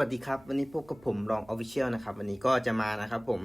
วัสดีครับ วันนี้พบกับผมรองออฟฟิเชียลนะครับ วันนี้ก็จะมานะครับผม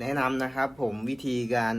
แนะนำนะครับผมวิธีการ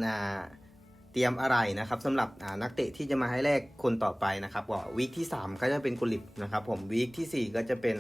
เตรียมอะไรนะครับสำหรับนักเตะที่จะมาให้แรกคนต่อไปนะครับก็วีคที่ 3 ก็จะเป็นกุลิปนะครับ ผมวีคทีสี่ 4 ก็จะเป็น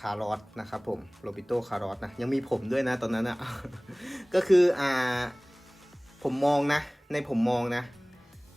คาร์ลอสนะครับผมโรบิโตคาร์ลอสนะยังมีผมด้วยนะตอนนั้นอะก็คืออ่าผมมองนะ ในผมมองนะ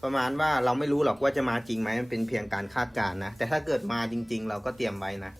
ประมาณว่าเราไม่รู้หรอกว่าจะมาจริงไหมมันเป็นเพียงการคาดการณ์นะ แต่ถ้าเกิดมาจริง ๆ เราก็เตรียมไว้นะ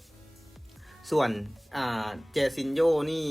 ส่วนเจซินโยนี่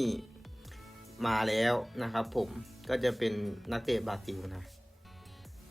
มาแล้วนะครับผมก็จะเป็นนักเตะบราซิลนะ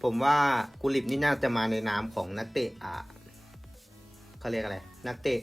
ผมว่ากุลิปนี่น่าจะมาในนามของนักเตะอ่าเขาเรียกอะไร นักเตะ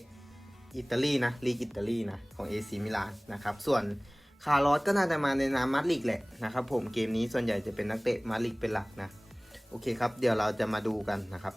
อิตาลีนะลีกอิตาลีนะของเอซีมิลานนะครับ ส่วนคาร์ลอสก็น่าจะมาในนามมาดริดแหละนะครับผมเกมนี้ส่วนใหญ่จะเป็นนักเตะมาดริดเป็นหลักนะโอเคครับ เดี๋ยวเราจะมาดูกันนะครับ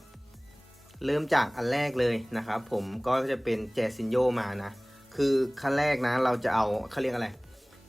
เริ่มจากอันแรกเลยนะครับ ผมก็จะเป็นเจซินโยมานะ คือขั้นแรกนะ เราจะเอาเขาเรียกอะไร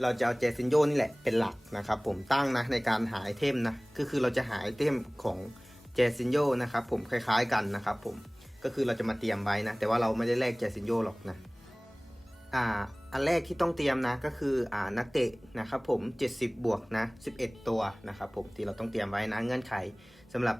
เราจะเอาเจซินโยนี่แหละเป็นหลักนะครับ ผมตั้งนะในการหาไอเทมนะก็คือเราจะหาไอเทมของเจซินโยนะครับผมคล้ายๆกันนะครับผมก็คือเราจะมาเตรียมไว้นะ แต่ว่าเราไม่ได้แลกเจซินโยหรอกนะอ่าอันแรกที่ต้องเตรียมนะก็คืออ่านักเตะนะครับผม 70 บวกนะ 11 ตัวนะครับผมที่เราต้องเตรียมไว้นะเงื่อนไขสำหรับ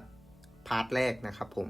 พาร์ทแรกนะครับผม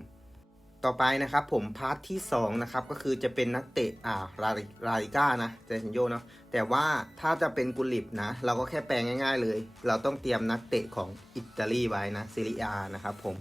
ต่อไปนะครับผมพาร์ทที่2นะครับก็คือจะเป็นนักเตะอ่าลาลาลิก้านะเจสินโยเนาะแต่ว่าถ้าจะเป็นกุลิปนะ เราก็แค่แปลงง่าย ๆ เลย เราต้องเตรียมนักเตะของอิตาลีไว้นะซีเรียนะครับผม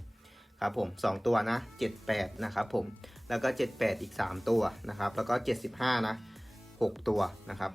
ครับผม 2 ตัวนะ 78 นะครับผมแล้วก็ 78 อีก 3 ตัวนะครับแล้วก็ 75 นะ 6 ตัวนะครับ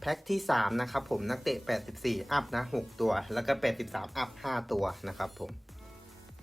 แพ็คที่ 3 นะครับผมนักเตะ 84 อัพนะ 6 ตัว แล้วก็ 83 อัพ 5 ตัวนะครับผม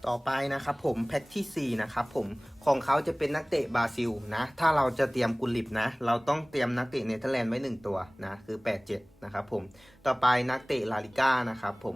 ต่อไปนะครับผมแพ็คที่4นะครับผมของเขาจะเป็นนักเตะบราซิลนะถ้าเราจะเตรียมกุลิปนะ เราต้องเตรียมนักเตะเนเธอร์แลนด์ไว้ 1 ตัวนะคือ 87 นะครับผมต่อไปนักเตะลาลิก้านะครับผม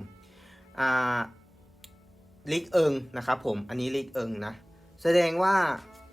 อ่าลิกเอิงนะครับผมอันนี้ลิกเอิงนะ แสดงว่า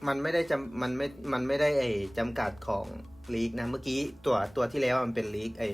มันไม่ได้จำมันไม่มันไม่ได้ไอจำกัดของลีกนะเมื่อกี้ตัวตัวที่แล้วมันเป็นลีกไอ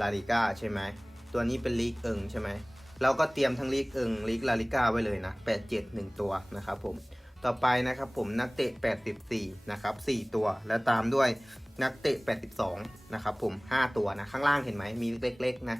ลาลิก้าใช่ไหมตัวนี้เป็นลีกเอิงใช่ไหม เราก็เตรียมทั้งลีกเอิงลีกลาลิก้าไว้เลยนะ 87 1 ตัวนะครับผม ต่อไปนะครับผมนักเตะ 84 นะครับ 4 ตัว แล้วตามด้วยนักเตะ 82 นะครับผม 5 ตัวนะ ข้างล่างเห็นไหม มีเล็กๆนะ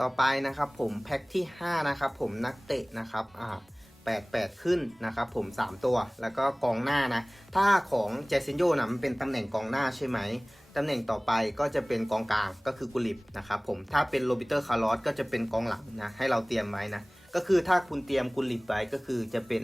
ต่อไปนะครับผมแพ็คที่ 5 นะครับผมนักเตะนะครับ อ่า88 ขึ้นนะครับผม 3 ตัว แล้วก็กองหน้านะ ถ้าของเจสินโยนะมันเป็นตำแหน่งกองหน้าใช่ไหม ตำแหน่งต่อไปก็จะเป็นกองกลางก็คือกุลิปนะครับผมถ้าเป็นโรบิเตอร์คาร์ลอสก็จะเป็นกองหลังนะให้เราเตรียมไว้นะก็คือถ้าคุณเตรียมกุลิปไว้ก็คือจะเป็น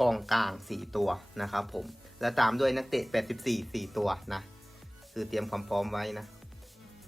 กองกลาง 4 ตัวนะครับผมแล้วตามด้วยนักเตะ 84 4 ตัวนะคือเตรียมความพร้อมไว้นะ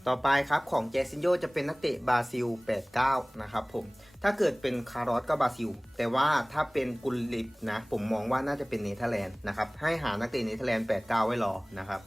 ต่อไปครับของเจสินโยจะเป็นนักเตะบราซิล 89 นะครับผม ถ้าเกิดเป็นคาร์ลอสก็บราซิล แต่ว่าถ้าเป็นกุลลิปนะ ผมมองว่าน่าจะเป็นเนเธอร์แลนด์นะครับ ให้หานักเตะเนเธอร์แลนด์ 89 ไว้รอนะครับ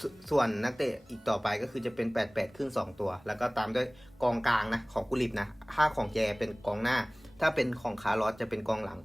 สส่วนนักเตะอีกต่อไปก็คือจะเป็น 88 ขึ้น 2 ตัว แล้วก็ตามด้วยกองกลางนะของกุลิปนะถ้าของแจเป็นกองหน้า ถ้าเป็นของคาร์ลอสจะเป็นกองหลัง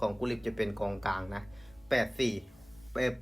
ของกุลิปจะเป็นกองกลางนะ 84เอ่อ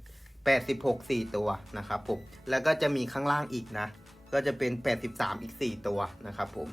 86 4 ตัวนะครับผม แล้วก็จะมีข้างล่างอีกนะ ก็จะเป็น 83 อีก 4 ตัวนะครับผม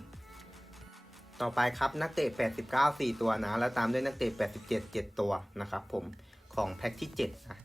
ต่อไปครับนักเตะ 89 4 ตัวนะ แล้วตามด้วยนักเตะ 87 7 ตัวนะครับผม ของแพ็คที่7นะ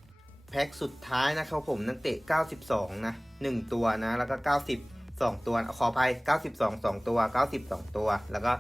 แพ็คสุดท้ายนะครับผมนักเตะ 92 นะ 1 ตัวนะ แล้วก็ 90 2 ตัว ขออภัย 92 2 ตัว 90 2 ตัว แล้วก็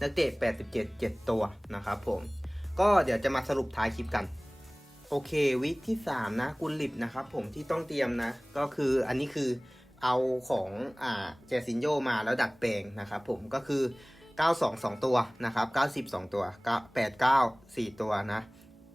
นักเตะ 87 7 ตัวนะครับผม ก็เดี๋ยวจะมาสรุปท้ายคลิปกัน โอเค วิกที่ 3 นะ กุลลิปนะครับผมที่ต้องเตรียมนะ ก็คืออันนี้คือเอาของอ่าเจสินโยมาแล้วดัดแปลงนะครับผมก็คือ 92 2 ตัวนะครับ 90 2 ตัว 89 4 ตัวนะ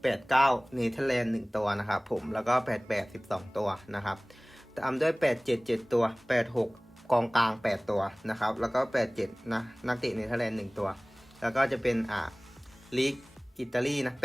89เนเธอร์แลนด์1ตัวนะครับผมแล้วก็ 88 12 ตัวนะครับตามด้วย 87 7 ตัว 86 กองกลาง 8 ตัวนะครับ แล้วก็ 87 นะนักเตะเนเธอร์แลนด์ 1 ตัว แล้วก็จะเป็นอ่าลีกอิตาลีนะ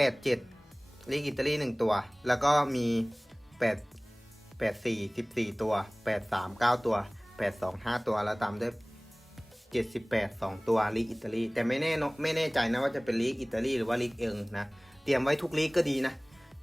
87ลีกอิตาลีหนึ่งตัว แล้วก็มีแปดแปดสี่สิบสี่ตัวแปดสามเก้าตัวแปดสองห้าตัว แล้วตามด้วยเจ็ดสิบแปดสองตัวลีกอิตาลีแต่ไม่แน่เนอะไม่แน่ใจนะว่าจะเป็นลีกอิตาลีหรือว่าลีกเอิงนะ เตรียมไว้ทุกลีกก็ดีนะ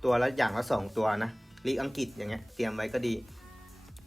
ตัวละอย่างละสองตัวนะลีกอังกฤษอย่างเงี้ยเตรียมไว้ก็ดี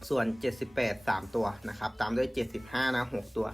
ส่วน 78 3 ตัวนะครับ ตามด้วย 75 นะ 6 ตัว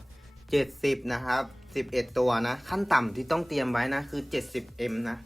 70 นะครับ 11 ตัวนะ ขั้นต่ำที่ต้องเตรียมไว้นะคือ 70m นะ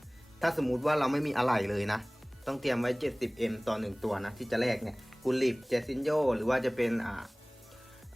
ถ้าสมมุติว่าเราไม่มีอะไรเลยนะ ต้องเตรียมไว้ 70m ต่อ 1 ตัวนะ ที่จะแลกเนี่ยกุลิปเจสินโยหรือว่าจะเป็นอ่า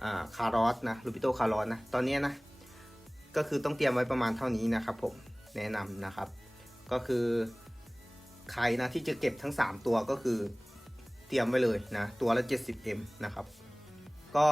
อ่าคารอสนะลูปิโตคารอสนะ ตอนนี้นะ ก็คือต้องเตรียมไว้ประมาณเท่านี้นะครับผมแนะนำนะครับ ก็คือใครนะที่จะเก็บทั้ง 3 ตัวก็คือเตรียมไว้เลยนะ ตัวละ 70M นะครับ ก็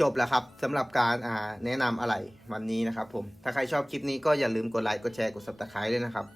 จบแล้วครับสำหรับการาแนะนำอะไรวันนี้นะครับผม ถ้าใครชอบคลิปนี้ก็อย่าลืมกดไลค์ กดแชร์ กด subscribe ด้วยนะครับ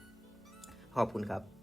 ขอบคุณครับ